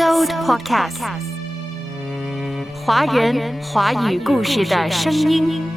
So Podcast，华人华语故事的声音。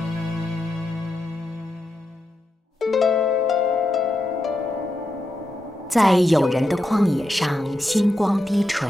在有人的旷野上，星光低垂，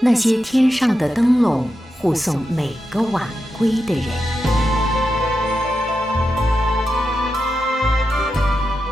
那些天上的灯笼护送每个晚归的人。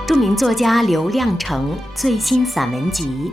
著名作家刘亮程最新散文集。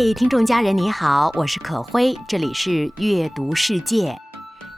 嘿，听众家人你好，我是可辉，这里是阅读世界。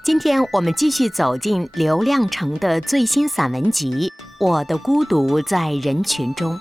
今天我们继续走进刘亮程的最新散文集《我的孤独在人群中》。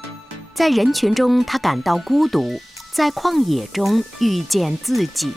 在人群中，他感到孤独；在旷野中遇见自己。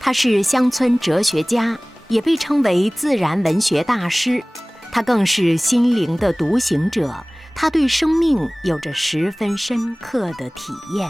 他是乡村哲学家，也被称为自然文学大师。他更是心灵的独行者，他对生命有着十分深刻的体验。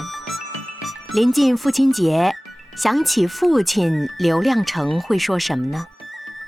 临近父亲节，想起父亲刘亮程会说什么呢？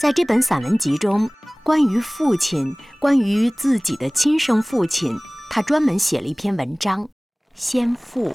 在这本散文集中，关于父亲，关于自己的亲生父亲，他专门写了一篇文章《先父》。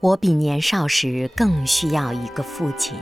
我比年少时更需要一个父亲，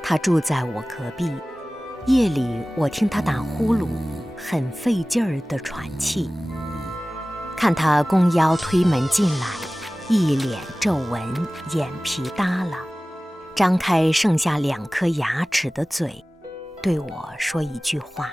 他住在我隔壁。夜里，我听他打呼噜，很费劲儿的喘气。看他弓腰推门进来，一脸皱纹，眼皮耷拉，张开剩下两颗牙齿的嘴，对我说一句话。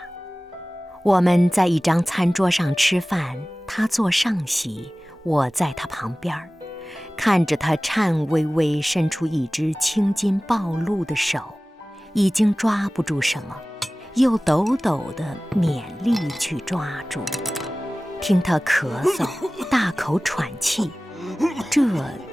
我们在一张餐桌上吃饭，他坐上席，我在他旁边儿，看着他颤巍巍伸出一只青筋暴露的手。已经抓不住什么，又抖抖地勉力去抓住。听他咳嗽，大口喘气，这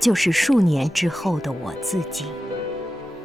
就是数年之后的我自己。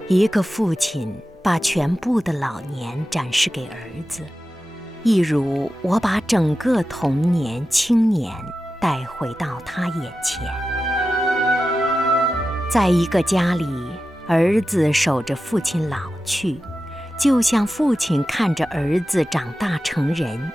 一个父亲把全部的老年展示给儿子，一如我把整个童年、青年带回到他眼前。在一个家里。儿子守着父亲老去，就像父亲看着儿子长大成人。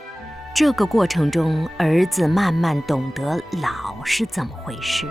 这个过程中，儿子慢慢懂得老是怎么回事。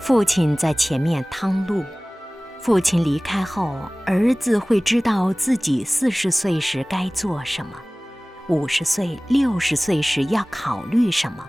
父亲在前面趟路，父亲离开后，儿子会知道自己四十岁时该做什么，五十岁、六十岁时要考虑什么，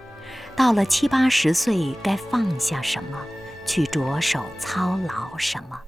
到了七八十岁该放下什么，去着手操劳什么。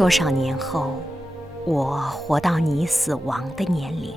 多少年后，我活到你死亡的年龄，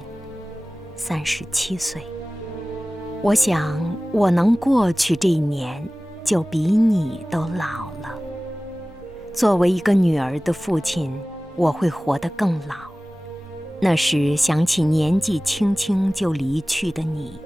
三十七岁。我想，我能过去这一年，就比你都老了。作为一个女儿的父亲，我会活得更老。那时想起年纪轻轻就离去的你，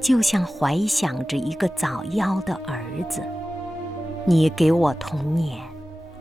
就像怀想着一个早夭的儿子。你给我童年。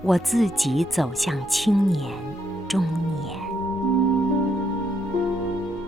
我自己走向青年、中年。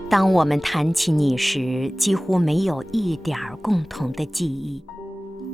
当我们谈起你时，几乎没有一点儿共同的记忆。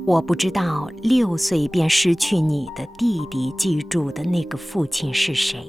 我不知道六岁便失去你的弟弟记住的那个父亲是谁，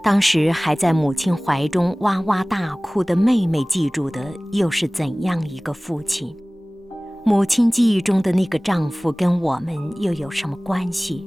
当时还在母亲怀中哇哇大哭的妹妹记住的又是怎样一个父亲？母亲记忆中的那个丈夫跟我们又有什么关系？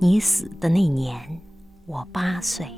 你死的那年，我八岁，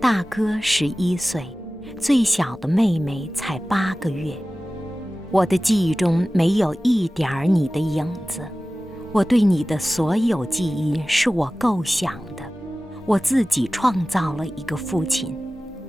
大哥十一岁，最小的妹妹才八个月。我的记忆中没有一点儿你的影子。我对你的所有记忆是我构想的，我自己创造了一个父亲，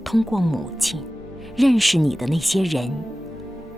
通过母亲认识你的那些人，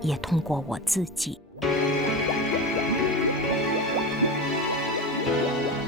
也通过我自己。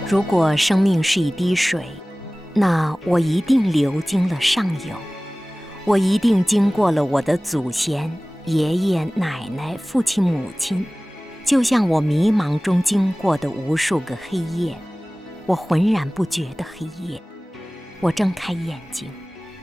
如果生命是一滴水，那我一定流经了上游，我一定经过了我的祖先、爷爷、奶奶、父亲、母亲，就像我迷茫中经过的无数个黑夜，我浑然不觉的黑夜。我睁开眼睛，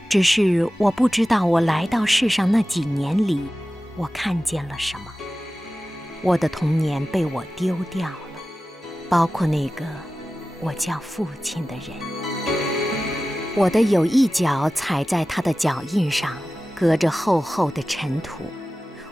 只是我不知道我来到世上那几年里，我看见了什么。我的童年被我丢掉了，包括那个我叫父亲的人。我的有一脚踩在他的脚印上，隔着厚厚的尘土；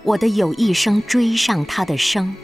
我的有一声追上他的声，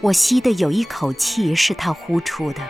我吸的有一口气是他呼出的。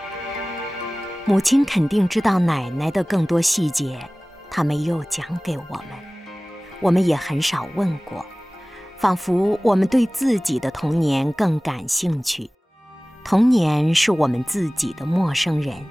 母亲肯定知道奶奶的更多细节，她没有讲给我们，我们也很少问过，仿佛我们对自己的童年更感兴趣。童年是我们自己的陌生人，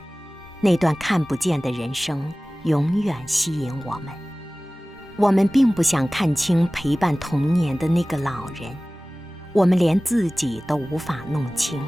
那段看不见的人生永远吸引我们。我们并不想看清陪伴童年的那个老人，我们连自己都无法弄清。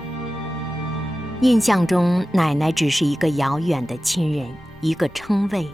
印象中，奶奶只是一个遥远的亲人，一个称谓。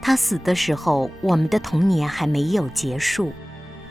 她死的时候，我们的童年还没有结束，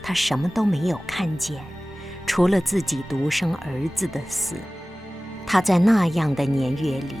她什么都没有看见，除了自己独生儿子的死。他在那样的年月里，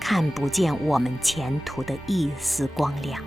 看不见我们前途的一丝光亮，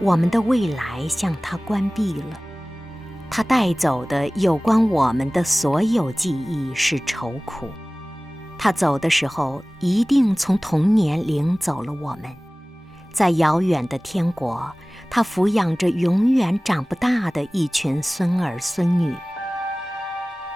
我们的未来向他关闭了。他带走的有关我们的所有记忆是愁苦。他走的时候，一定从童年领走了我们，在遥远的天国，他抚养着永远长不大的一群孙儿孙女。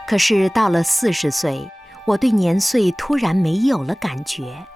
可是到了四十岁，我对年岁突然没有了感觉，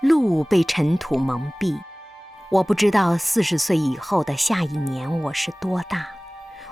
路被尘土蒙蔽，我不知道四十岁以后的下一年我是多大。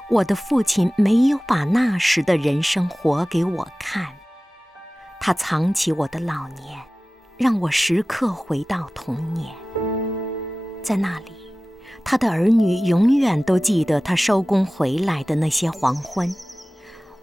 我的父亲没有把那时的人生活给我看。他藏起我的老年，让我时刻回到童年。在那里，他的儿女永远都记得他收工回来的那些黄昏，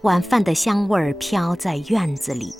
晚饭的香味儿飘在院子里。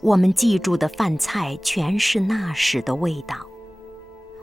我们记住的饭菜全是那时的味道。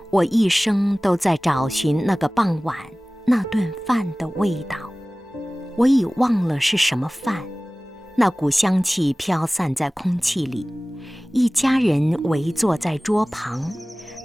我一生都在找寻那个傍晚那顿饭的味道，我已忘了是什么饭。那股香气飘散在空气里，一家人围坐在桌旁，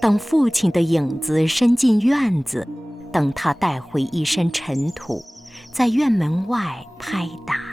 等父亲的影子伸进院子，等他带回一身尘土，在院门外拍打。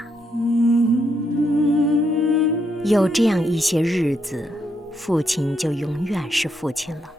有这样一些日子，父亲就永远是父亲了，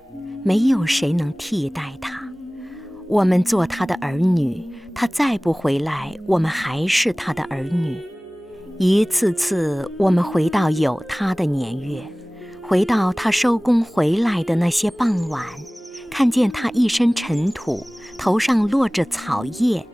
没有谁能替代他。我们做他的儿女，他再不回来，我们还是他的儿女。一次次，我们回到有他的年月，回到他收工回来的那些傍晚，看见他一身尘土，头上落着草叶，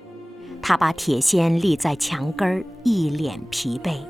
他把铁锨立在墙根儿，一脸疲惫。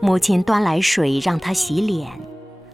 母亲端来水让他洗脸，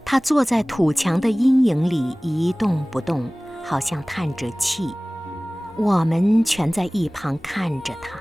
他坐在土墙的阴影里一动不动，好像叹着气。我们全在一旁看着他。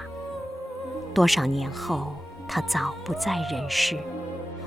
多少年后。他早不在人世，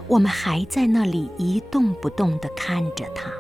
我们还在那里一动不动地看着他。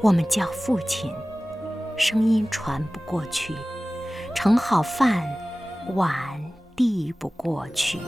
我们叫父亲，声音传不过去；盛好饭，碗递不过去。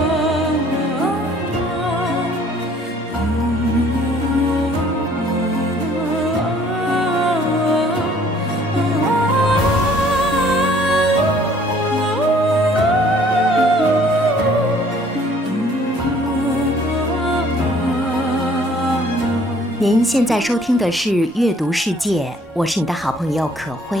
您现在收听的是《阅读世界》，我是你的好朋友可辉，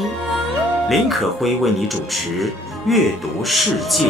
林可辉为你主持《阅读世界》。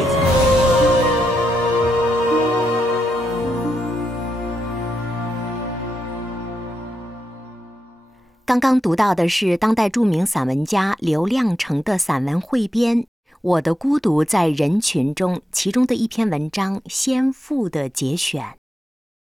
刚刚读到的是当代著名散文家刘亮程的散文汇编《我的孤独在人群中》其中的一篇文章《先父》的节选。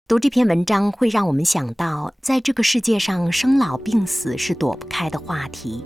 读这篇文章会让我们想到，在这个世界上，生老病死是躲不开的话题。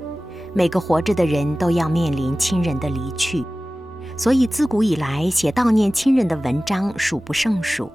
每个活着的人都要面临亲人的离去，所以自古以来写悼念亲人的文章数不胜数。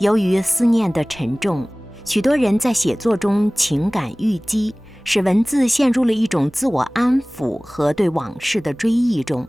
由于思念的沉重，许多人在写作中情感郁积，使文字陷入了一种自我安抚和对往事的追忆中。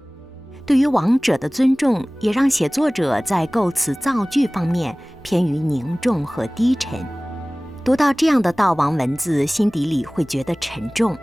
对于亡者的尊重，也让写作者在构词造句方面偏于凝重和低沉。读到这样的悼亡文字，心底里会觉得沉重，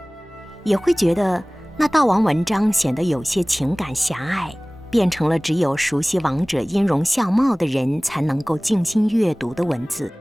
也会觉得那悼亡文章显得有些情感狭隘，变成了只有熟悉亡者音容相貌的人才能够静心阅读的文字。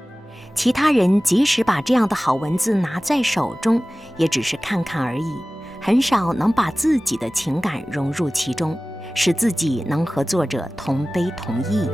其他人即使把这样的好文字拿在手中，也只是看看而已，很少能把自己的情感融入其中。使自己能和作者同悲同义。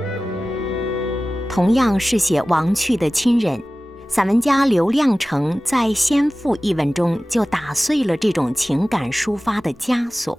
同样是写亡去的亲人，散文家刘亮程在《先父》一文中就打碎了这种情感抒发的枷锁。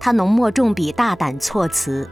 他浓墨重笔，大胆措辞，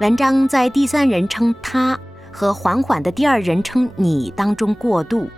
文章在第三人称他和缓缓的第二人称你当中过渡，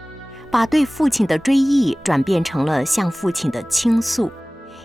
把对父亲的追忆转变成了向父亲的倾诉。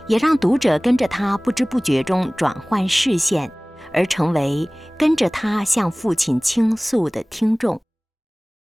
也让读者跟着他不知不觉中转换视线，而成为跟着他向父亲倾诉的听众。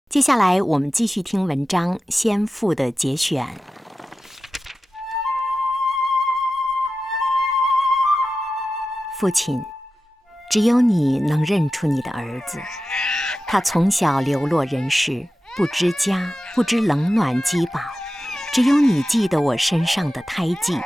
接下来，我们继续听文章《先父》的节选。父亲，只有你能认出你的儿子。他从小流落人世，不知家，不知冷暖饥饱，只有你记得我身上的胎记。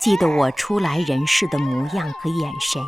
记得我初来人世的模样和眼神，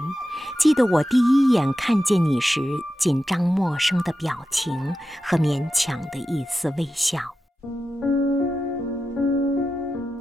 记得我第一眼看见你时紧张陌生的表情和勉强的一丝微笑。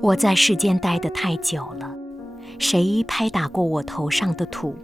我在世间待得太久了，谁拍打过我头上的土？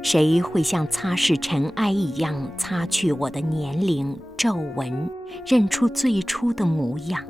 谁会像擦拭尘埃一样擦去我的年龄皱纹，认出最初的模样？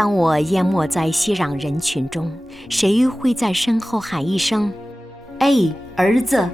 当我淹没在熙攘人群中，谁会在身后喊一声：“哎，儿子！”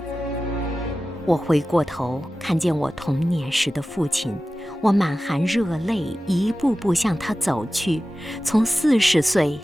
我回过头，看见我童年时的父亲，我满含热泪，一步步向他走去，从四十岁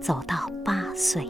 走到八岁。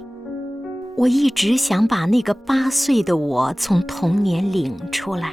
我一直想把那个八岁的我从童年领出来。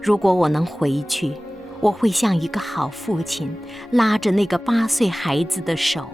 如果我能回去。我会像一个好父亲，拉着那个八岁孩子的手，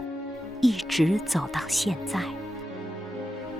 一直走到现在。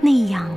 那样，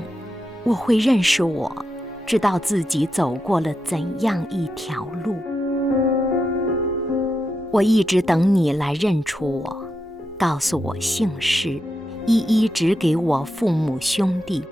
我会认识我，知道自己走过了怎样一条路。我一直等你来认出我，告诉我姓氏，一一指给我父母兄弟，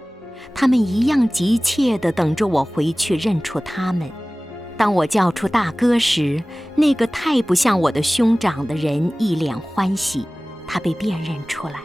他们一样急切地等着我回去认出他们。当我叫出大哥时，那个太不像我的兄长的人一脸欢喜，他被辨认出来。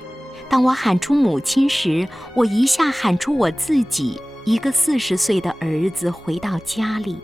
当我喊出母亲时，我一下喊出我自己，一个四十岁的儿子回到家里，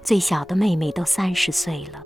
最小的妹妹都三十岁了，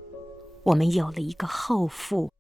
我们有了一个后父，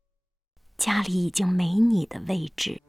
家里已经没你的位置。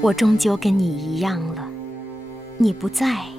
我终究跟你一样了，你不在。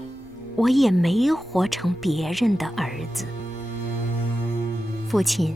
我也没活成别人的儿子，父亲，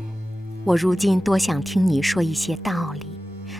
我如今多想听你说一些道理，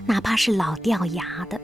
哪怕是老掉牙的，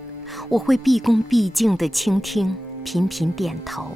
我会毕恭毕敬地倾听，频频点头。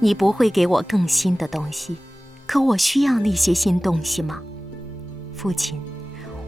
你不会给我更新的东西，可我需要那些新东西吗？父亲，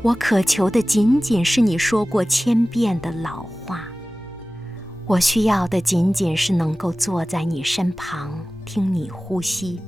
我渴求的仅仅是你说过千遍的老话。我需要的仅仅是能够坐在你身旁，听你呼吸，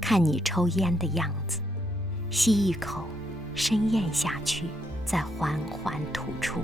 看你抽烟的样子，吸一口，深咽下去，再缓缓吐出。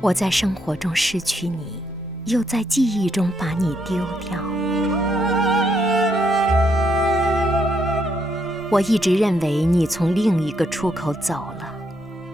我在生活中失去你，又在记忆中把你丢掉。我一直认为你从另一个出口走了，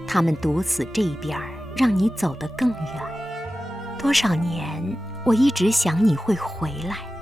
他们堵死这边，让你走得更远。多少年，我一直想你会回来。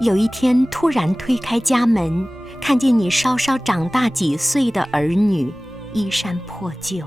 有一天，突然推开家门，看见你稍稍长大几岁的儿女，衣衫破旧；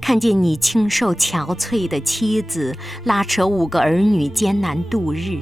看见你清瘦憔悴的妻子，拉扯五个儿女艰难度日；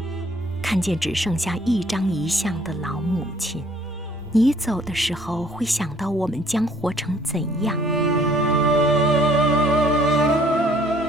看见只剩下一张遗像的老母亲。你走的时候，会想到我们将活成怎样？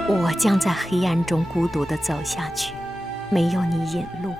我将在黑暗中孤独地走下去，没有你引路。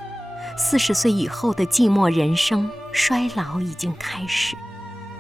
四十岁以后的寂寞人生，衰老已经开始。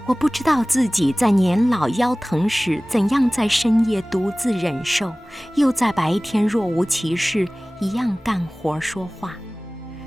我不知道自己在年老腰疼时怎样在深夜独自忍受，又在白天若无其事一样干活说话。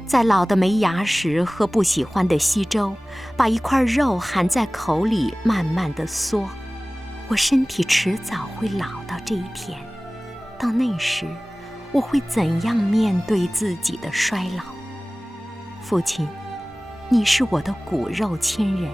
在老的没牙时喝不喜欢的稀粥，把一块肉含在口里慢慢的嗦。我身体迟早会老到这一天，到那时，我会怎样面对自己的衰老？父亲，你是我的骨肉亲人。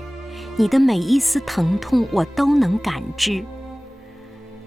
你的每一丝疼痛，我都能感知。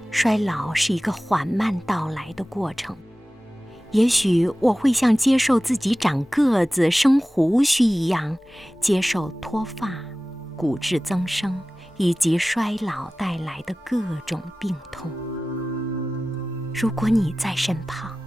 衰老是一个缓慢到来的过程，也许我会像接受自己长个子、生胡须一样，接受脱发、骨质增生以及衰老带来的各种病痛。如果你在身旁，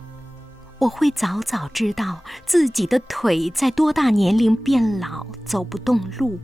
我会早早知道自己的腿在多大年龄变老，走不动路。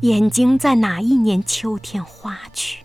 眼睛在哪一年秋天花去？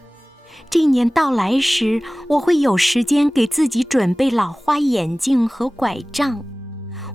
这一年到来时，我会有时间给自己准备老花眼镜和拐杖。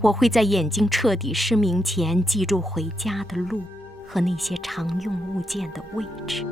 我会在眼睛彻底失明前记住回家的路和那些常用物件的位置。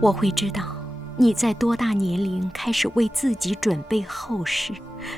我会知道你在多大年龄开始为自己准备后事，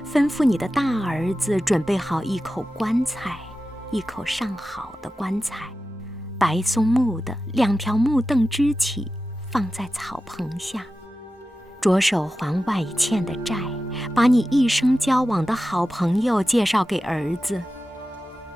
吩咐你的大儿子准备好一口棺材，一口上好的棺材。白松木的两条木凳支起，放在草棚下，着手还外欠的债，把你一生交往的好朋友介绍给儿子。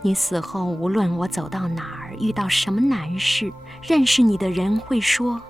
你死后，无论我走到哪儿，遇到什么难事，认识你的人会说：“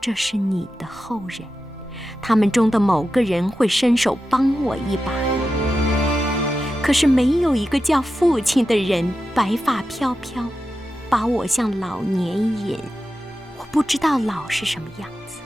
这是你的后人。”他们中的某个人会伸手帮我一把。可是没有一个叫父亲的人，白发飘飘。把我向老年引，我不知道老是什么样子。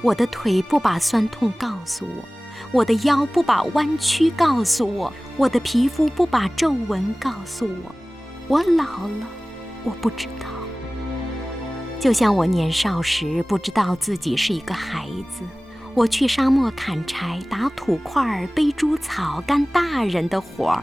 我的腿不把酸痛告诉我，我的腰不把弯曲告诉我，我的皮肤不把皱纹告诉我。我老了，我不知道。就像我年少时不知道自己是一个孩子，我去沙漠砍柴、打土块、背猪草、干大人的活儿，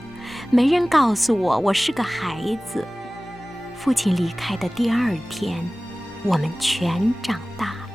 没人告诉我我是个孩子。父亲离开的第二天，我们全长大了，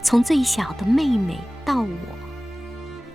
从最小的妹妹到我。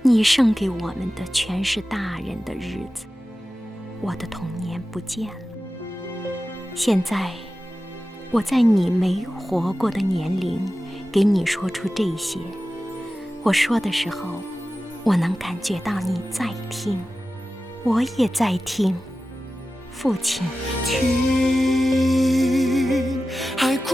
你剩给我们的全是大人的日子，我的童年不见了。现在，我在你没活过的年龄，给你说出这些。我说的时候，我能感觉到你在听，我也在听，父亲。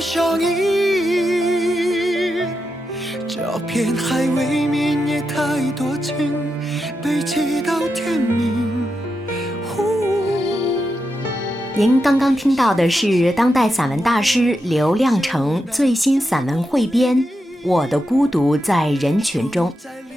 声音，照片还未免也太多情，被寄到天明。您刚刚听到的是当代散文大师刘亮程最新散文汇编《我的孤独在人群中》，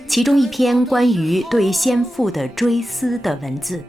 其中一篇关于对先父的追思的文字。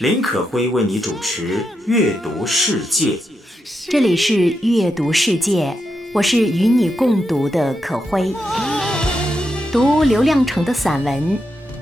林可辉为你主持《阅读世界》。这里是阅读世界，我是与你共读的可辉。读刘亮程的散文，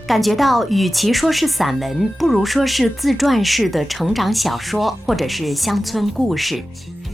感觉到与其说是散文，不如说是自传式的成长小说，或者是乡村故事，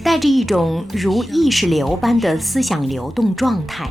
带着一种如意识流般的思想流动状态。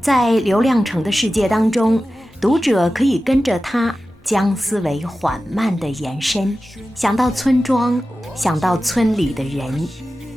在刘亮程的世界当中，读者可以跟着他将思维缓慢地延伸，想到村庄，想到村里的人。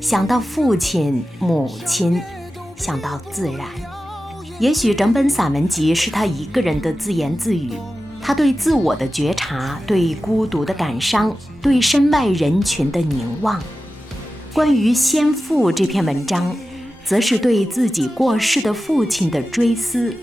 想到父亲、母亲，想到自然。也许整本散文集是他一个人的自言自语，他对自我的觉察，对孤独的感伤，对身外人群的凝望。关于先父这篇文章，则是对自己过世的父亲的追思，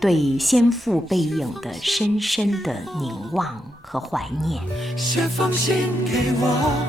对先父背影的深深的凝望和怀念。写封信给我。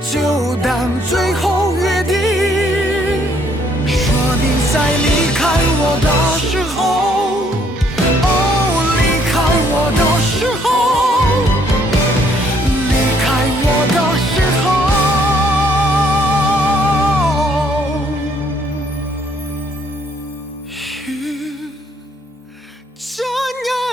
就当最后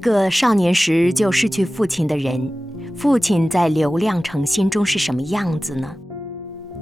个少年时就失去父亲的人，父亲在刘亮程心中是什么样子呢？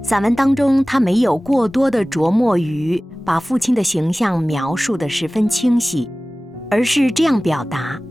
散文当中，他没有过多的琢磨于把父亲的形象描述的十分清晰，而是这样表达：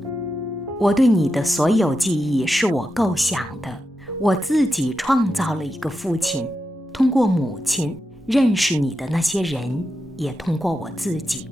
我对你的所有记忆是我构想的，我自己创造了一个父亲，通过母亲认识你的那些人，也通过我自己。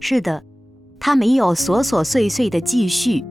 是的，他没有琐琐碎碎的记叙。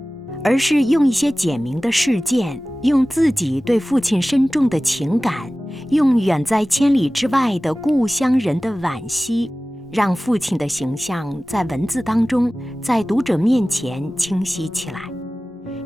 而是用一些简明的事件，用自己对父亲深重的情感，用远在千里之外的故乡人的惋惜，让父亲的形象在文字当中，在读者面前清晰起来。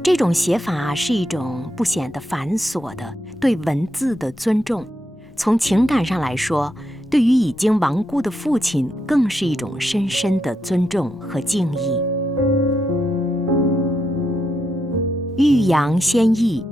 这种写法是一种不显得繁琐的对文字的尊重，从情感上来说，对于已经亡故的父亲，更是一种深深的尊重和敬意。欲扬先抑，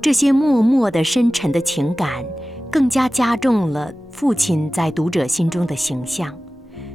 这些默默的深沉的情感，更加加重了父亲在读者心中的形象。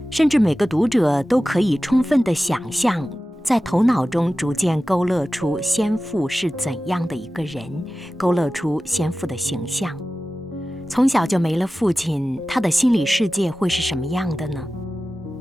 甚至每个读者都可以充分的想象，在头脑中逐渐勾勒出先父是怎样的一个人，勾勒出先父的形象。从小就没了父亲，他的心理世界会是什么样的呢？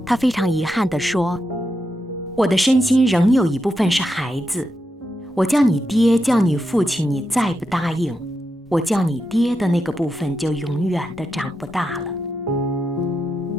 他非常遗憾地说：“我的身心仍有一部分是孩子。”我叫你爹，叫你父亲，你再不答应，我叫你爹的那个部分就永远的长不大了。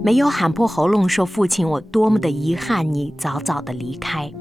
没有喊破喉咙说父亲，我多么的遗憾你早早的离开，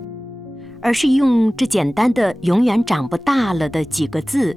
而是用这简单的“永远长不大了”的几个字，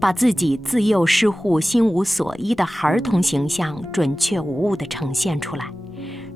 把自己自幼失户、心无所依的孩童形象准确无误地呈现出来。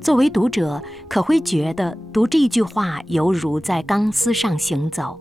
作为读者，可会觉得读这句话犹如在钢丝上行走。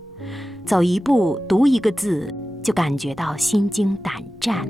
走一步，读一个字，就感觉到心惊胆战。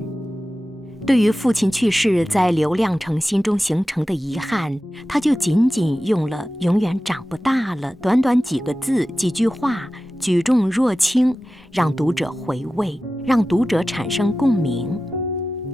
对于父亲去世在刘亮程心中形成的遗憾，他就仅仅用了“永远长不大了”短短几个字、几句话，举重若轻，让读者回味，让读者产生共鸣。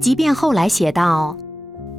即便后来写到：“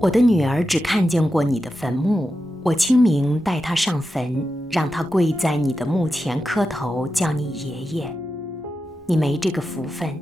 我的女儿只看见过你的坟墓。”我清明带她上坟，让她跪在你的墓前磕头，叫你爷爷。你没这个福分，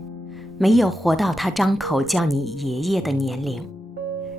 没有活到他张口叫你爷爷的年龄。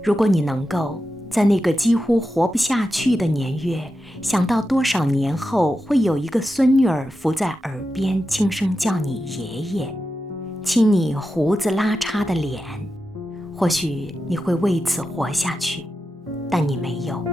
如果你能够在那个几乎活不下去的年月，想到多少年后会有一个孙女儿伏在耳边轻声叫你爷爷，亲你胡子拉碴的脸，或许你会为此活下去，但你没有。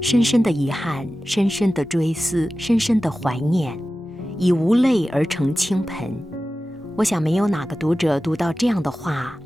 深深的遗憾，深深的追思，深深的怀念，以无泪而成倾盆。我想，没有哪个读者读到这样的话，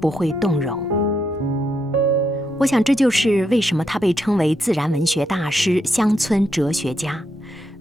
不会动容。我想，这就是为什么他被称为自然文学大师、乡村哲学家。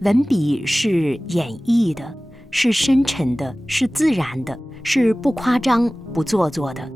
文笔是演绎的，是深沉的，是自然的，是不夸张、不做作的，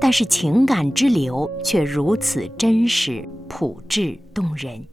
但是情感之流却如此真实。朴质动人。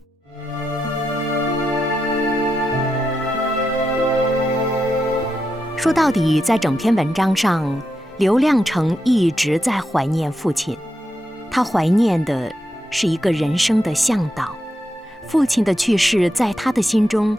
说到底，在整篇文章上，刘亮程一直在怀念父亲。他怀念的是一个人生的向导。父亲的去世，在他的心中，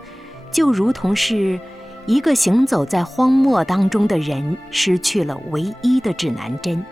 就如同是一个行走在荒漠当中的人失去了唯一的指南针。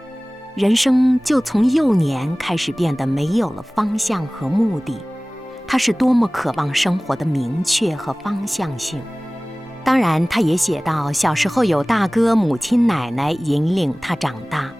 人生就从幼年开始变得没有了方向和目的，他是多么渴望生活的明确和方向性。当然，他也写到小时候有大哥、母亲、奶奶引领他长大，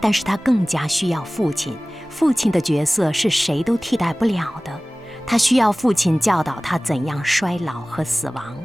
但是他更加需要父亲。父亲的角色是谁都替代不了的，他需要父亲教导他怎样衰老和死亡，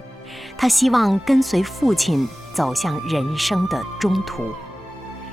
他希望跟随父亲走向人生的中途。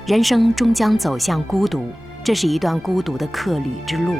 人生终将走向孤独，这是一段孤独的客旅之路。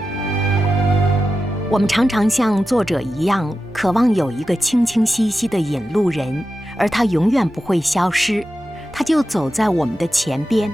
我们常常像作者一样，渴望有一个清清晰晰的引路人，而他永远不会消失，他就走在我们的前边，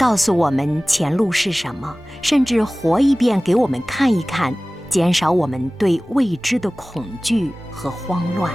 告诉我们前路是什么，甚至活一遍给我们看一看，减少我们对未知的恐惧和慌乱。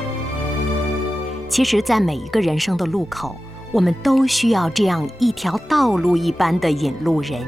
其实，在每一个人生的路口。我们都需要这样一条道路一般的引路人，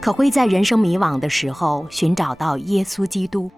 可会在人生迷惘的时候寻找到耶稣基督。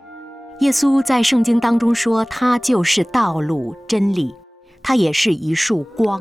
耶稣在圣经当中说，他就是道路、真理，他也是一束光，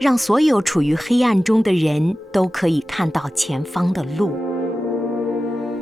让所有处于黑暗中的人都可以看到前方的路。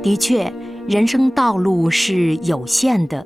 的确，人生道路是有限的，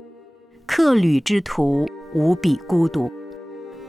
客旅之途无比孤独。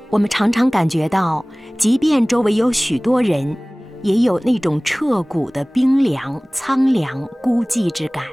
我们常常感觉到，即便周围有许多人，也有那种彻骨的冰凉、苍凉、孤寂之感。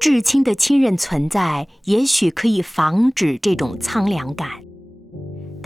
至亲的亲人存在，也许可以防止这种苍凉感，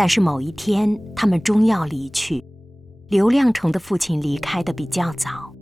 但是某一天他们终要离去。刘亮程的父亲离开的比较早，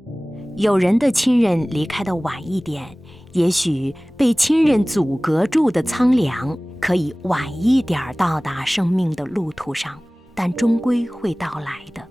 有人的亲人离开的晚一点，也许被亲人阻隔住的苍凉，可以晚一点到达生命的路途上，但终归会到来的。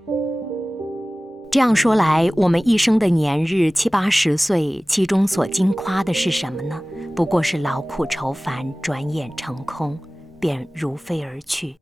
这样说来，我们一生的年日七八十岁，其中所经夸的是什么呢？不过是劳苦愁烦，转眼成空，便如飞而去。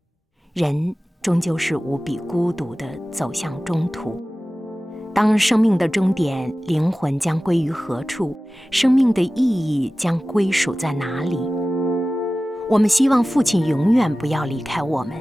人终究是无比孤独的走向中途。当生命的终点，灵魂将归于何处？生命的意义将归属在哪里？我们希望父亲永远不要离开我们。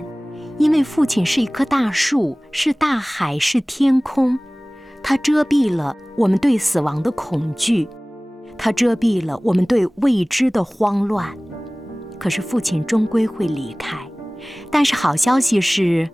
因为父亲是一棵大树，是大海，是天空，它遮蔽了我们对死亡的恐惧，它遮蔽了我们对未知的慌乱。可是父亲终归会离开，但是好消息是，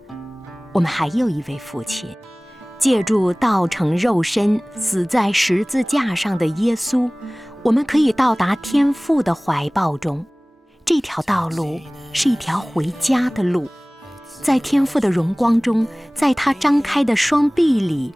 我们还有一位父亲，借助道成肉身、死在十字架上的耶稣，我们可以到达天父的怀抱中。这条道路是一条回家的路。在天父的荣光中，在他张开的双臂里，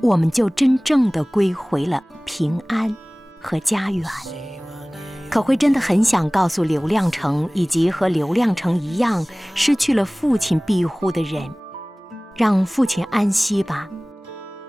我们就真正的归回了平安和家园。可会真的很想告诉刘亮程以及和刘亮程一样失去了父亲庇护的人，让父亲安息吧，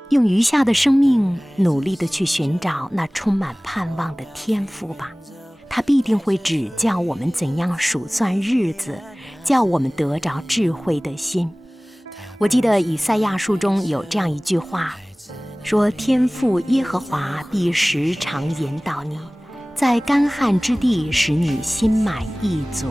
用余下的生命努力的去寻找那充满盼望的天赋吧。他必定会指教我们怎样数算日子，叫我们得着智慧的心。我记得以赛亚书中有这样一句话，说：“天父耶和华必时常引导你，在干旱之地使你心满意足。”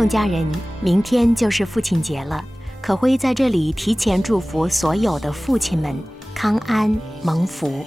众家人，明天就是父亲节了，可辉在这里提前祝福所有的父亲们康安蒙福，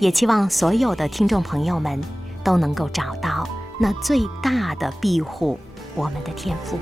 也期望所有的听众朋友们都能够找到那最大的庇护，我们的天赋。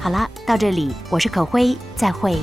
好了，到这里我是可辉，再会。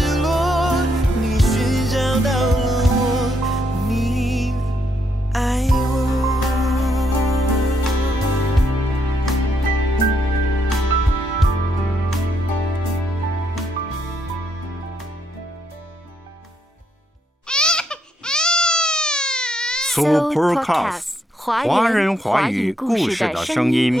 Supercast，华人华语故事的声音。